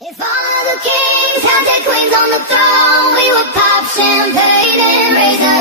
If all the kings had their queens on the throne, we would pop champagne and raise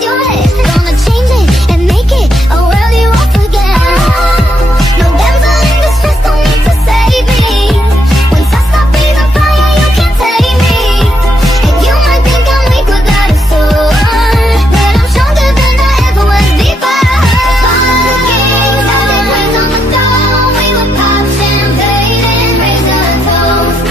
do it.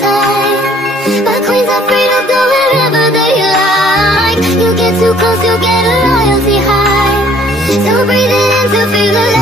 But queens are free to go wherever they like. You get too close, you'll get a loyalty high. So breathe it in to feel alive.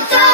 Sometimes